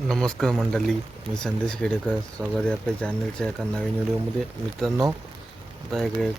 नमस्कार मंडळी मी संदेश खेडेकर स्वागत आहे आपल्या चॅनलच्या एका नवीन व्हिडिओमध्ये. मित्रांनो आता इकडे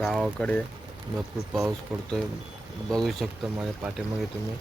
गावाकडे भरपूर पाऊस पडतो आहे बघू शकता माझ्या पाठीमागे तुम्ही.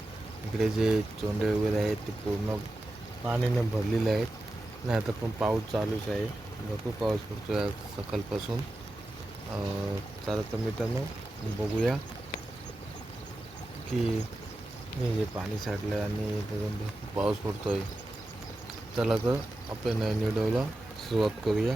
इकडे जे चोंडे वगैरे आहेत ते पूर्ण पाण्याने भरलेले आहेत. नाही आता पण पाऊस चालूच आहे. भरपूर पाऊस पडतो आहे सकाळपासून. चालत तर मित्रांनो बघूया की हे जे पाणी साठलं आणि त्यातून भरपूर पाऊस आहे चला तर आपल्या नवीन व्हिडिओला सुरुवात करूया.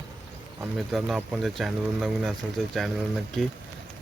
आणि मित्रांनो आपण जर चॅनलवर नवीन असेल तर चॅनलला नक्की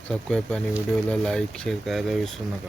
सबस्क्राईब आणि व्हिडिओला लाईक शेअर करायला विसरू नका.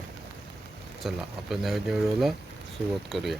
चला आपल्या नवीन व्हिडिओला सुरुवात करूया.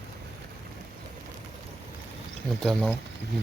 मित्रांनो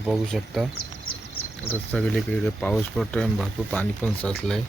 बघू शकता आता सगळीकडे पाऊस पडतो आहे भरपूर पाणी पण साचलं आहे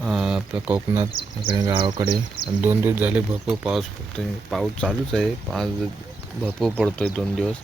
आपल्या कोकणात इकडे गावाकडे. आणि दोन दिवस झाले भरपूर पाऊस पडतो आहे पाऊस चालूच आहे. आज भरपूर पडतो आहे दोन दिवस.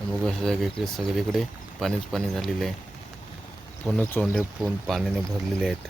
मग अशा इकडे सगळीकडे पाणीच पाणी झालेलं आहे. पूर्ण चोंडे पूर्ण पाण्याने भरलेले आहेत.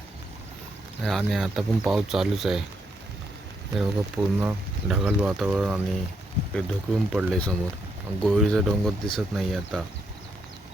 आणि आता पण पाऊस चालूच आहे. हे बघा पूर्ण ढगाळ वातावरण आणि ते पडलं आहे समोर. गोळीचा डोंगर दिसत नाही आता.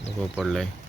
धुकं पडलं आहे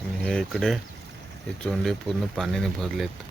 आणि हे इकडे हे चोंडे पूर्ण पाण्याने भरलेत.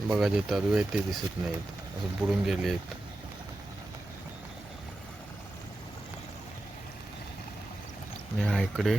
बघा जे तरवे आहेत ते दिसत नाहीत. असं बुडून गेले आहेत आणि हा इकडे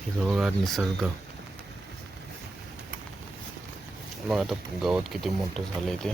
हिरवगार निसर्ग बघा आता गवत किती मोठं झालं ते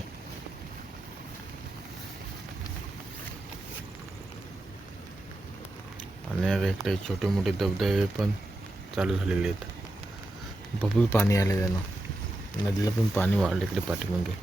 आणि इकडे छोटे मोठे धबधबे पण चालू झालेले आहेत भरपूर पाणी आले त्यांना नदीला पण पाणी वाढलं इकडे पाठीमागे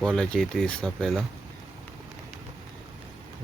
ते इथे दिसतं आपल्याला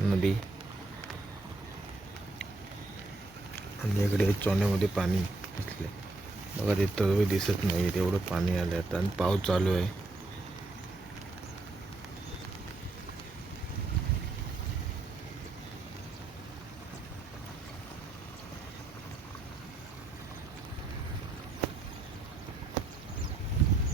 नदी आणि इकडे चोण्यामध्ये पाणी असले. बघा ते तळवे दिसत नाही तेवढं पाणी आलं आता आणि पाऊस चालू आहे.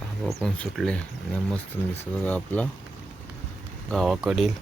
हवा पण सुटले आणि मस्त निसर्ग आपला गावाकडील.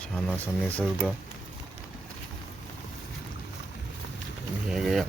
छान असा निसर्ग. हे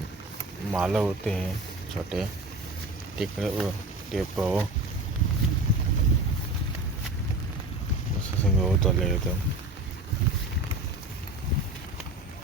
मालं होते छोटे। तिकडे ते पाहू असं सगळं होत इथं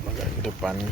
बघा इकडे पाणी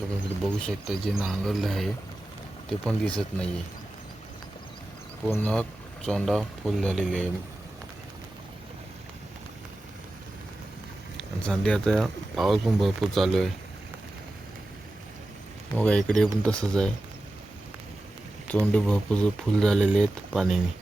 हे बघा इकडे बघू शकता जे नांगरलं आहे ते पण दिसत नाही आहे पूर्ण चोंडा फुल झालेली आहे. आणि सध्या आता पाऊस पण भरपूर चालू आहे. मग इकडे पण तसंच आहे. चोंडे भरपूर फुल झालेले आहेत पाण्याने.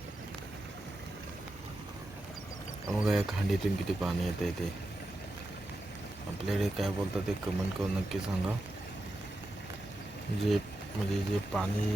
मग या खांडीतून किती पाणी येतं ते? आपल्याकडे काय बोलतात ते कमेंट करून नक्की सांगा. जे म्हणजे जे पाणी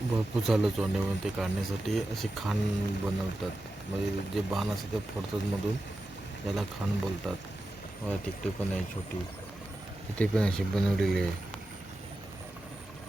भरपूर झालं चोंड्यावरून ते काढण्यासाठी अशी खाण बनवतात. म्हणजे जे बाण असतं ते फोडतात मधून. त्याला खाण बोलतात. तिकडे पण आहे छोटी. इथे पण अशी बनवलेली आहे.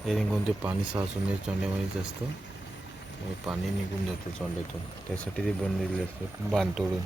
त्याने कोणते पाणी साचून नये चोंड्यामध्ये जास्त म्हणजे पाणी निघून जातं चोंड्यातून त्यासाठी ते बनलेले असते बाण तोडून.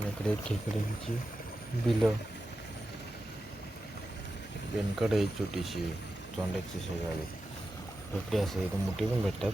इकडे खेकड्यांची बिलं. बेनकड आहे छोटीशी चोंड्याची शेजारी. भेटली असं इथं मोठी पण भेटतात.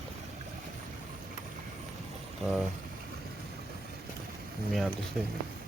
मी आलो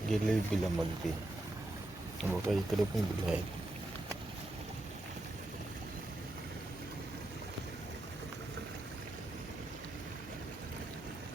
गेले बिलामध्ये ते बघा इकडे पण बिलं आहेत.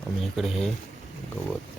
आणि इकडे हे गवत.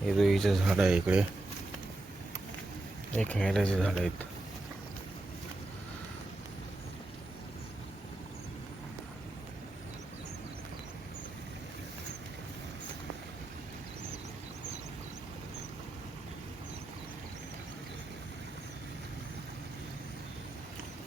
हे रोईचं झाड आहे इकडे. हे खेळाचे झाड आहेत.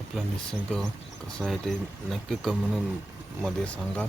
आपला निसर्ग कसा आहे ते नक्की कमेंट सांगा.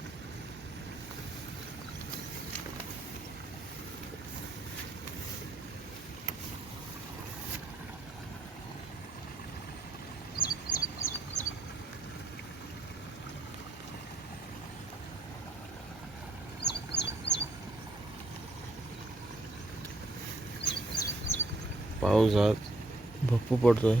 पाऊस आज भरपूर पडतोय.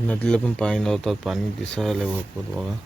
नदीला पण पाणी नव्हतं पाणी दिसायला भरपूर बघा.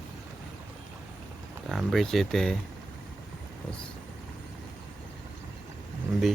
आंब्याचे ते आहे बस. नदी.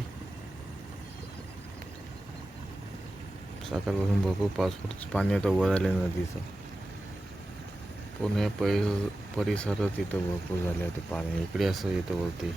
सकाळपासून भरपूर पाऊस पडतो पाणी आता वर आले नदीचं. पुणे परि परिसरात इथं भरपूर झाले होते ते पाणी. इकडे असं येतं वरती.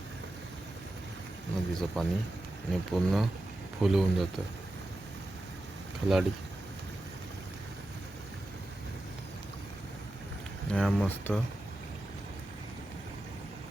नदीचं पाणी. आणि पूर्ण फुल होऊन जातं. खलाडी. या मस्त.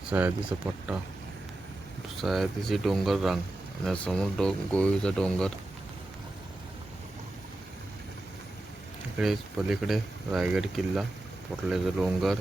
सह्याद्रीचा पट्टा. सह्याद्रीची डोंगर रांग. आणि समोर डो गोळीचा डोंगर. इकडे पलीकडे रायगड किल्ला पोटल्याचा डोंगर.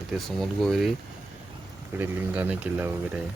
इथे समोर गोळी. इकडे लिंगाने किल्ला वगैरे आहे.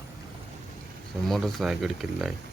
समोरच रायगड किल्ला आहे.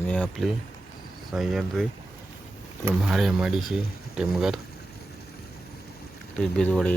आणि आपली Sahyadri Mahad M I D C Temghar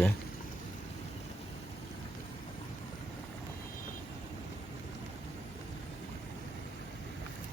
आहे.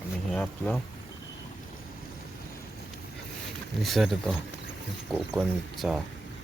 आणि हे आपलं निसर्ग. कोकणचा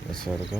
निसर्ग.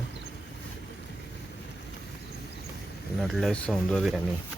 नटलंय सौंदर्याने. आणि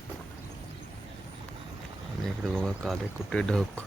इकडे बघा काले कुठे ढग.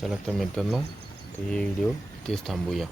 चला तर मित्रांनो तर हे व्हिडिओ तेच थांबूया.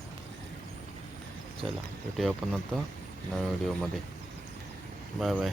चला भेटूया आपण आता नव्या व्हिडिओमध्ये. Bye bye.